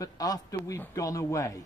but after we've gone away,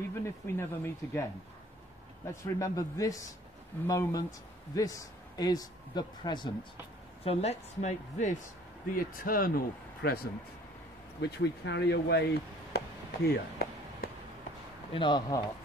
even if we never meet again. Let's remember this moment, this is the present. So let's make this the eternal present, which we carry away here in our hearts.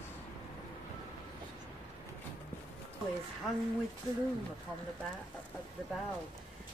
is hung with bloom upon the, bough, the bough,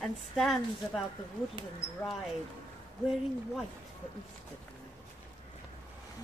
and stands about the woodland ride, wearing white for Easter tide.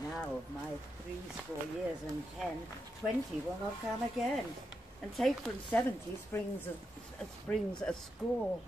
Now of my three score years and ten, twenty will not come again, and take from seventy springs a, a uh, springs a score.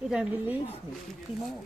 It only leaves me fifty more.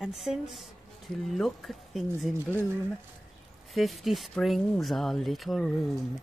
And since to look at things in bloom, fifty springs are little room,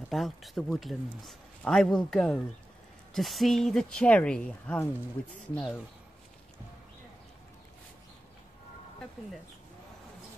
about the woodlands I will go to see the cherry hung with snow. pilis.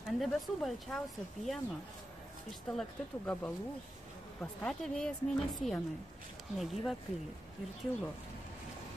Ant debesų balčiausio pieno, iš stalaktitų gabalų, pastatė vėjas mėnesienui, negyvą pilį ir tylu.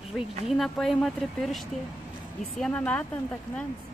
Žvaigždyną paima tripirštį, į sieną metant akmens,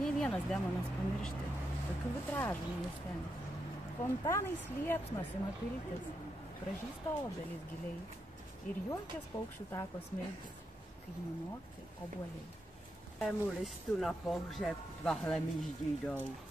ne vienas demonas pamiršti, tokių vitražų neįstengs. Fontanais liepsnas ima piltis, pražįsta obelis giliai ir juokės paukščių tako smiltis, kai nunokti obuoliai. Mému listu na pohřeb dva hlemíždí jdou.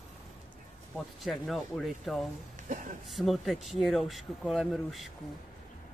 Pod černou ulitou, smuteční roušku kolem růžku,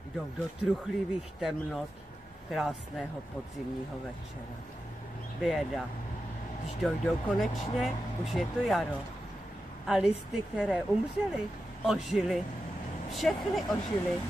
jdou do truchlivých temnot krásného podzimního večera. Běda, když dojdou konečně, už je to jaro. A listy, které umřely, ožily. Všechny ožily.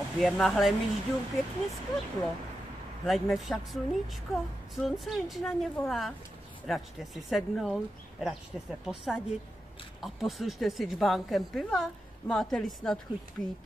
Oběma hlemíždům pěkně skleplo. Hleďme však sluníčko, slunce jenž na ně volá. Račte si sednout, račte se posadit a poslušte si čbánkem piva, máte-li snad chuť pít.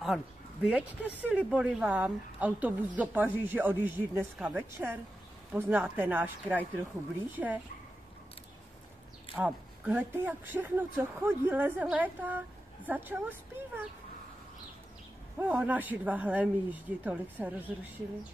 A vyjeďte si, liboli vám, autobus do Paříže odjíždí dneska večer. Poznáte náš kraj trochu blíže. A hledajte, jak všechno, co chodí, leze, létá, začalo zpívat. O, naši dva hlemíždi tolik se rozrušili.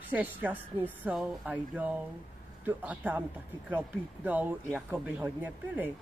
Přešťastní jsou a jdou, tu a tam taky kropítnou, jako by hodně pili.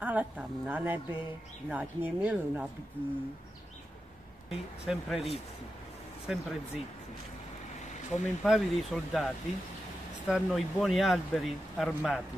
Ale tam na nebi nad nimi luna bdí. sempre ritti, sempre zitti. Come impavidi soldati stanno i buoni alberi armati,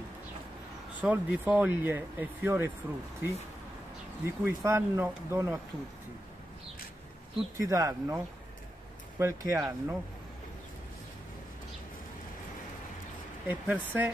soldi, foglie e fiori e frutti di cui fanno dono a tutti. Tutti danno quel che hanno e per sé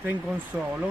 tengono solo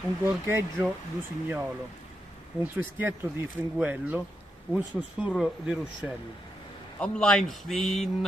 un gorgheggio d'usignolo, un fischietto di fringuello, un sussurro di ruscello. Ymlaen llun,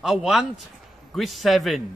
a want gwysefin.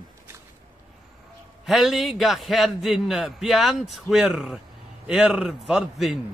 Helig a cherdyn biant hwyr i'r fyrddin.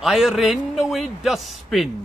A'r enwyd dysbyn,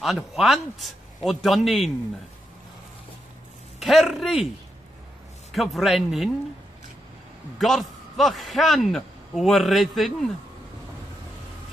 a'n hwant o dynnin. cerri, cyfrennin, gorthychan wyryddin,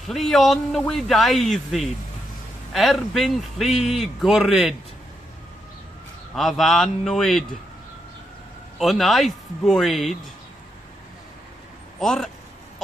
llion wydaiddyd, erbyn llu gwryd, a fanwyd, wnaeth bwyd, o'r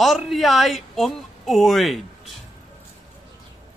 oriau wm wyd,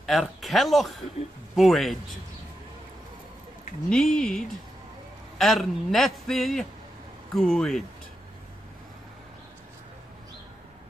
er celwch bwyd, nid er nethu gwyd.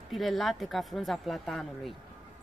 pilelate ca frunza platanului,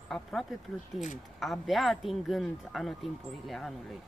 aproape plutind, abia atingând anotimpurile anului.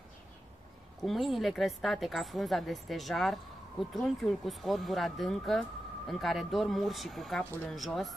Cu mâinile crestate ca frunza de stejar, cu trunchiul cu scorbura adâncă, în care dorm urși cu capul în jos,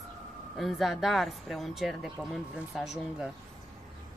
în zadar spre un cer de pământ vrând să ajungă.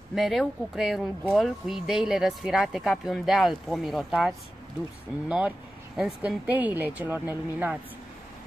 Mereu cu creierul gol, cu ideile răsfirate ca pe un deal pomirotați, dus în nori, în scânteile celor neluminați,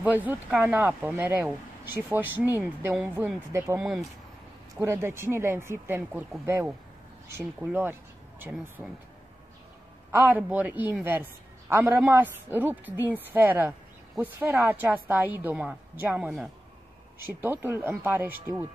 văzut ca în apă mereu și foșnind de un vânt de pământ, cu rădăcinile înfipte în curcubeu și în culori ce nu sunt. Arbor invers, am rămas rupt din sferă, cu sfera aceasta a idoma, geamănă, și totul îmi pare știut,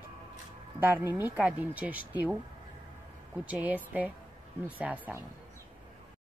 dar nimica din ce știu cu ce este nu se aseamănă.